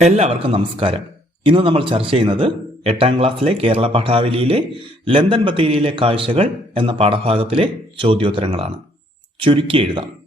എല്ലാവർക്കും നമസ്കാരം. ഇന്ന് നമ്മൾ ചർച്ച ചെയ്യുന്നത് എട്ടാം ക്ലാസ്സിലെ കേരള പാഠാവലിയിലെ ലന്തൻ ബത്തേരിയിലെ കാഴ്ചകൾ എന്ന പാഠഭാഗത്തിലെ ചോദ്യോത്തരങ്ങളാണ്. ചുരുക്കി എഴുതാം.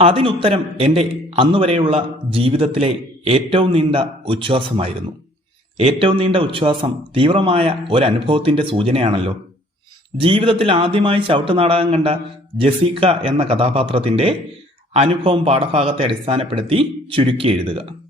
അതിനുത്തരം എന്റെ അന്നുവരെയുള്ള ജീവിതത്തിലെ ഏറ്റവും നീണ്ട ഉച്ഛ്വാസമായിരുന്നു. ഏറ്റവും നീണ്ട ഉച്ഛ്വാസം തീവ്രമായ ഒരു അനുഭവത്തിന്റെ സൂചനയാണല്ലോ. ജീവിതത്തിൽ ആദ്യമായി ചവിട്ടുനാടകം കണ്ട ജെസിക്ക എന്ന കഥാപാത്രത്തിന്റെ അനുഭവം പാഠഭാഗത്തെ അടിസ്ഥാനപ്പെടുത്തി ചുരുക്കി എഴുതുക.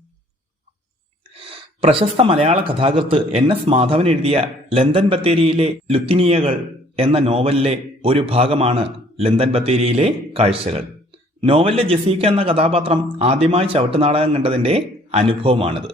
പ്രശസ്ത മലയാള കഥാകൃത്ത് എൻ എസ് മാധവൻ എഴുതിയ ലണ്ടൻ ബത്തേരിയിലെ ലുത്തിനിയകൾ എന്ന നോവലിലെ ഒരു ഭാഗമാണ് ലണ്ടൻ ബത്തേരിയിലെ കാഴ്ചകൾ. നോവലിലെ ജസീക്ക എന്ന കഥാപാത്രം ആദ്യമായി ചവിട്ടുനാടകം കണ്ടതിന്റെ അനുഭവമാണിത്.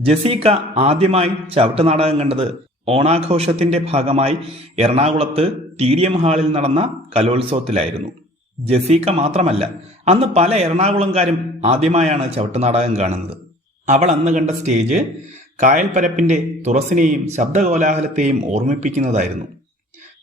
ജസീക്ക ആദ്യമായി ചവിട്ടുനാടകം കണ്ടത് ഓണാഘോഷത്തിന്റെ ഭാഗമായി എറണാകുളത്ത് ടി ഡി എം ഹാളിൽ നടന്ന കലോത്സവത്തിലായിരുന്നു. ജസീക്ക മാത്രമല്ല അന്ന് പല എറണാകുളംകാരും ആദ്യമായാണ് ചവിട്ടുനാടകം കാണുന്നത്. അവൾ അന്ന് കണ്ട സ്റ്റേജ് കായൽപ്പരപ്പിന്റെ തുറസിനെയും ശബ്ദകോലാഹലത്തെയും ഓർമ്മിപ്പിക്കുന്നതായിരുന്നു.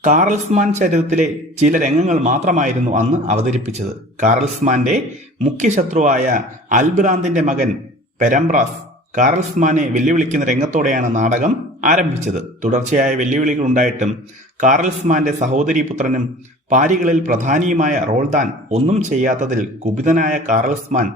കാറൽസ്മാൻ ചരിത്രത്തിലെ ചില രംഗങ്ങൾ മാത്രമായിരുന്നു അന്ന് അവതരിപ്പിച്ചത്. കാറൽസ്മാന്റെ മുഖ്യശത്രുവായ അൽബ്രാന്തിന്റെ മകൻ പെരംബ്രാസ് കാറൽസ്മാനെ വെല്ലുവിളിക്കുന്ന രംഗത്തോടെയാണ് നാടകം ആരംഭിച്ചത്. തുടർച്ചയായ വെല്ലുവിളികൾ ഉണ്ടായിട്ടും കാറൽസ്മാന്റെ സഹോദരി പുത്രനും പാരികളിൽ പ്രധാനിയുമായ റോൾദാൻ ഒന്നും ചെയ്യാത്തതിൽ കുപിതനായ കാർൽസ്മാൻ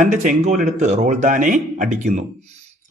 തന്റെ ചെങ്കോലെടുത്ത് റോൾദാനെ അടിക്കുന്നു.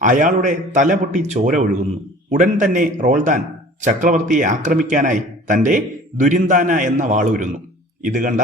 അയാളുടെ തല പൊട്ടി ചോര ഒഴുകുന്നു. ഉടൻ തന്നെ റോൾദാൻ ചക്രവർത്തിയെ ആക്രമിക്കാനായി തന്റെ ദുരിന്താന എന്ന വാളൂരുന്നു. ഇത് കണ്ട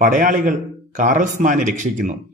പടയാളികൾ കാർൽസ്മാനെ രക്ഷിക്കുന്നു.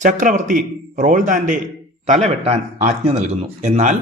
ചക്രവർത്തി റോൾദാന്റെ തല വെട്ടാൻ ആജ്ഞ നൽകുന്നു. എന്നാൽ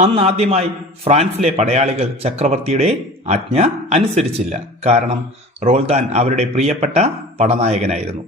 അന്ന് ആദ്യമായി ഫ്രാൻസിലെ പടയാളികൾ ചക്രവർത്തിയുടെ ആജ്ഞ അനുസരിച്ചില്ല. കാരണം റോൾദാൻ അവരുടെ പ്രിയപ്പെട്ട പടനായകനായിരുന്നു.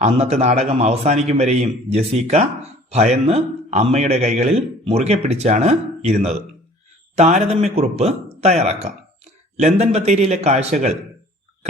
അന്നത്തെ നാടകം അവസാനിക്കും വരെയും ജസീക്ക ഭയന്ന് അമ്മയുടെ കൈകളിൽ മുറുകെ പിടിച്ചാണ് ഇരുന്നത്. താരതമ്യക്കുറിപ്പ് തയ്യാറാക്കാം. ലന്തൻ ബത്തേരിയിലെ കാഴ്ചകൾ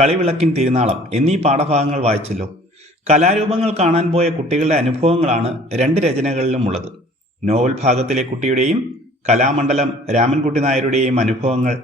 കളിവിളക്കിൻ തിരുനാളം എന്നീ പാഠഭാഗങ്ങൾ വായിച്ചല്ലോ. കലാരൂപങ്ങൾ കാണാൻ പോയ കുട്ടികളുടെ അനുഭവങ്ങളാണ് രണ്ട് രചനകളിലും ഉള്ളത് നോവൽ ഭാഗത്തിലെ കുട്ടിയുടെയും കലാമണ്ഡലം രാമൻകുട്ടി നായരുടെയും അനുഭവങ്ങൾ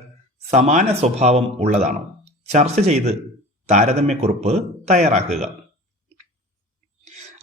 സമാന സ്വഭാവം ഉള്ളതാണ്. ചർച്ച ചെയ്ത് താരതമ്യക്കുറിപ്പ് തയ്യാറാക്കുക.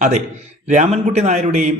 അതെ രാമൻകുട്ടി നായരുടെയും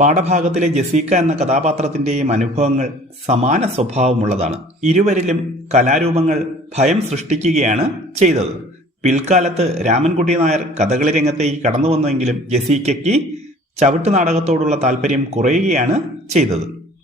പാഠഭാഗത്തിലെ ജസീക്ക എന്ന കഥാപാത്രത്തിന്റെയും അനുഭവങ്ങൾ സമാന സ്വഭാവമുള്ളതാണ്. ഇരുവരിലും കലാരൂപങ്ങൾ ഭയം സൃഷ്ടിക്കുകയാണ് ചെയ്തത്. പിൽക്കാലത്ത് രാമൻകുട്ടി നായർ കഥകളി രംഗത്തേക്ക് കടന്നു വന്നുവെങ്കിലും ജസീക്കയ്ക്ക് ചവിട്ട് നാടകത്തോടുള്ള താല്പര്യം കുറയുകയാണ് ചെയ്തത്.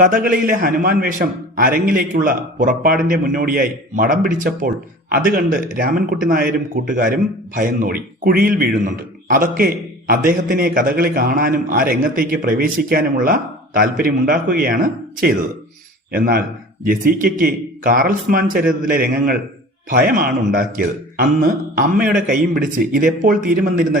കഥകളിയിലെ ഹനുമാൻ വേഷം അരങ്ങിലേക്കുള്ള പുറപ്പാടിന്റെ മുന്നോടിയായി മടം പിടിച്ചപ്പോൾ അത് കണ്ട് രാമൻകുട്ടി നായരും കൂട്ടുകാരും ഭയന്നോടി. കുഴിയിൽ വീഴുന്നുണ്ട്. അതൊക്കെ അദ്ദേഹത്തിനെ കഥകളി കാണാനും ആ രംഗത്തേക്ക് പ്രവേശിക്കാനുമുള്ള താല്പര്യമുണ്ടാക്കുകയാണ് ചെയ്തത്. എന്നാൽ ജസീക്കയ്ക്ക് കാറൽസ്മാൻ ചരിത്രത്തിലെ രംഗങ്ങൾ ഭയമാണ് ഉണ്ടാക്കിയത് അന്ന് അമ്മയുടെ കൈയും പിടിച്ച് ഇതെപ്പോൾ തീരുമെന്നിരുന്ന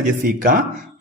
ജസീക്ക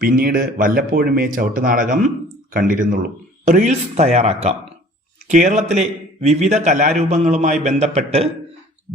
പിന്നീട് വല്ലപ്പോഴുമേ ചവിട്ടുനാടകം കണ്ടിരുന്നുള്ളൂ. റീൽസ് തയ്യാറാക്കാം. കേരളത്തിലെ വിവിധ കലാരൂപങ്ങളുമായി ബന്ധപ്പെട്ട്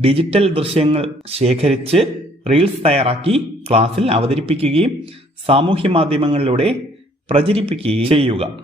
ഡിജിറ്റൽ ദൃശ്യങ്ങൾ ശേഖരിച്ച് റീൽസ് തയ്യാറാക്കി ക്ലാസ്സിൽ അവതരിപ്പിക്കുകയും സാമൂഹ്യ മാധ്യമങ്ങളിലൂടെ പ്രചരിപ്പിക്കുകയും ചെയ്യുക.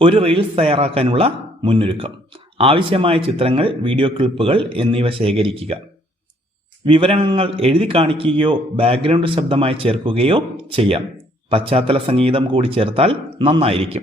ഒരു റീൽസ് തയ്യാറാക്കാനുള്ള മുന്നൊരുക്കം. ആവശ്യമായ ചിത്രങ്ങൾ വീഡിയോ ക്ലിപ്പുകൾ എന്നിവ ശേഖരിക്കുക. വിവരണങ്ങൾ എഴുതി കാണിക്കുകയോ ബാക്ക്ഗ്രൗണ്ട് ശബ്ദമായി ചേർക്കുകയോ ചെയ്യാം. പശ്ചാത്തല സംഗീതം കൂടി ചേർത്താൽ നന്നായിരിക്കും.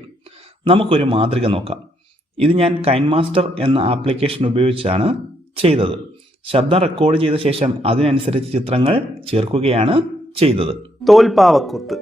നമുക്കൊരു മാതൃക നോക്കാം. ഇത് ഞാൻ കൈൻമാസ്റ്റർ എന്ന ആപ്ലിക്കേഷൻ ഉപയോഗിച്ചാണ് ചെയ്തത്. ശബ്ദം റെക്കോർഡ് ചെയ്ത ശേഷം അതിനനുസരിച്ച് ചിത്രങ്ങൾ ചേർക്കുകയാണ് ചെയ്തത്. തോൽപാവക്കൂത്ത്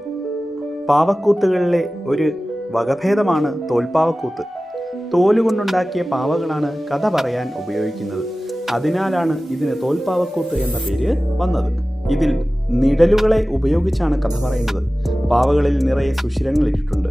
പാവക്കൂത്തുകളിലെ ഒരു വകഭേദമാണ് തോൽപ്പാവക്കൂത്ത്. തോലുകൊണ്ടുണ്ടാക്കിയ പാവകളാണ് കഥ പറയാൻ ഉപയോഗിക്കുന്നത്. അതിനാലാണ് ഇതിന് തോൽപ്പാവക്കൂത്ത് എന്ന പേര് വന്നത്. ഇതിൽ നിഴലുകളെ ഉപയോഗിച്ചാണ് കഥ പറയുന്നത്. പാവകളിൽ നിറയെ സുഷിരങ്ങൾ ഇട്ടിട്ടുണ്ട്.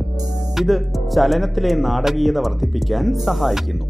ഇത് ചലനത്തിലെ നാടകീയത വർദ്ധിപ്പിക്കാൻ സഹായിക്കുന്നു.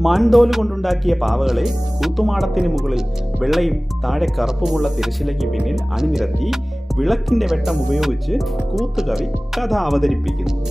മാൻതോൽ കൊണ്ടുണ്ടാക്കിയ പാവകളെ കൂത്തുമാടത്തിന് മുകളിൽ വെള്ളയും താഴെ കറുപ്പുമുള്ള തിരശിലയ്ക്ക് പിന്നിൽ അണിനിരത്തി വിളക്കിന്റെ വെട്ടം ഉപയോഗിച്ച് കൂത്തുകവി കഥ അവതരിപ്പിക്കുന്നു.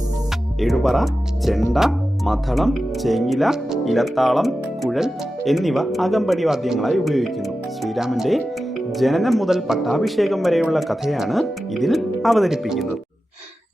എഴുപറ ചെണ്ട മഥളം ചേങ്ങില ഇലത്താളം കുഴൽ എന്നിവ അകമ്പടി വാദ്യങ്ങളായി ഉപയോഗിക്കുന്നു. ശ്രീരാമന്റെ ജനനം മുതൽ പട്ടാഭിഷേകം വരെയുള്ള കഥയാണ് ഇതിൽ അവതരിപ്പിക്കുന്നത്.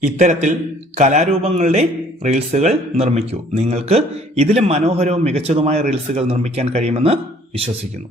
ഇത്തരത്തിൽ കലാരൂപങ്ങളുടെ റീൽസുകൾ നിർമ്മിക്കൂ. നിങ്ങൾക്ക് ഇതിലും മനോഹരവും മികച്ചതുമായ റീൽസുകൾ നിർമ്മിക്കാൻ കഴിയുമെന്ന് വിശ്വസിക്കുന്നു.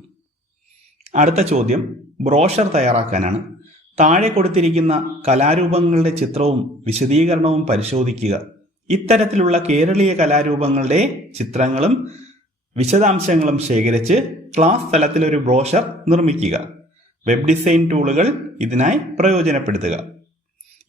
അടുത്ത ചോദ്യം ബ്രോഷർ തയ്യാറാക്കാനാണ്. താഴെ കൊടുത്തിരിക്കുന്ന കലാരൂപങ്ങളുടെ ചിത്രവും വിശദീകരണവും പരിശോധിക്കുക. ഇത്തരത്തിലുള്ള കേരളീയ കലാരൂപങ്ങളുടെ ചിത്രങ്ങളും വിശദാംശങ്ങളും ശേഖരിച്ച് ക്ലാസ് തലത്തിൽ ഒരു ബ്രോഷർ നിർമ്മിക്കുക. വെബ് ഡിസൈൻ ടൂളുകൾ ഇതിനായി പ്രയോജനപ്പെടുത്തുക.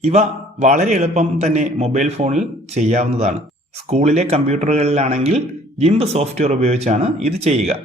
ഇവ വളരെ എളുപ്പം തന്നെ മൊബൈൽ ഫോണിൽ ചെയ്യാവുന്നതാണ്. സ്കൂളിലെ കമ്പ്യൂട്ടറുകളിലാണെങ്കിൽ ജിംബ് സോഫ്റ്റ്വെയർ ഉപയോഗിച്ചാണ് ഇത് ചെയ്യുക.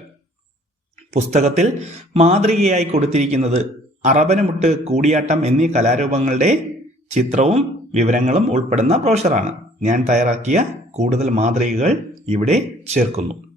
പുസ്തകത്തിൽ മാതൃകയായി കൊടുത്തിരിക്കുന്നത് അറബനമുട്ട് കൂടിയാട്ടം എന്നീ കലാരൂപങ്ങളുടെ ചിത്രവും വിവരങ്ങളും ഉൾപ്പെടുന്ന ബ്രോഷറാണ്. ഞാൻ തയ്യാറാക്കിയ കൂടുതൽ മാതൃകകൾ ഇവിടെ ചേർക്കുന്നു.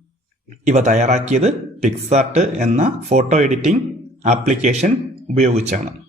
ഇവ തയ്യാറാക്കിയത് പിക്സാർട്ട് എന്ന ഫോട്ടോ എഡിറ്റിംഗ് ആപ്ലിക്കേഷൻ ഉപയോഗിച്ചാണ്.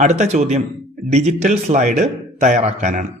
അടുത്ത ചോദ്യം ഡിജിറ്റൽ സ്ലൈഡ് തയ്യാറാക്കാനാണ്.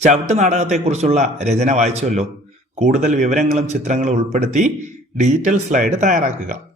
ചവിട്ട് നാടകത്തെക്കുറിച്ചുള്ള രചന വായിച്ചുവല്ലോ കൂടുതൽ വിവരങ്ങളും ചിത്രങ്ങളും ഉൾപ്പെടുത്തി ഡിജിറ്റൽ സ്ലൈഡ് തയ്യാറാക്കുക.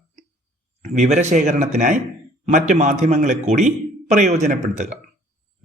വിവരശേഖരണത്തിനായി മറ്റ് മാധ്യമങ്ങളെ കൂടി പ്രയോജനപ്പെടുത്തുക.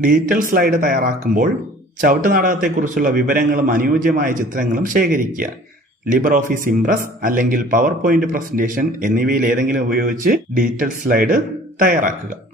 ഡിജിറ്റൽ സ്ലൈഡ് തയ്യാറാക്കുമ്പോൾ ചവിട്ട് നാടകത്തെക്കുറിച്ചുള്ള വിവരങ്ങളും അനുയോജ്യമായ ചിത്രങ്ങളും ശേഖരിക്കുക. ലിബർ ഓഫീസ് ഇംപ്രസ് അല്ലെങ്കിൽ പവർ പോയിന്റ് പ്രസന്റേഷൻ എന്നിവയിൽ ഏതെങ്കിലും ഉപയോഗിച്ച് ഡിജിറ്റൽ സ്ലൈഡ് തയ്യാറാക്കുക.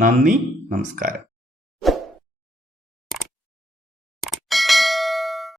നന്ദി നമസ്കാരം.